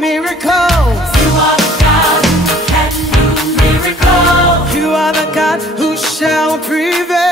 miracles. You are the God who can do. You are the God who shall prevail.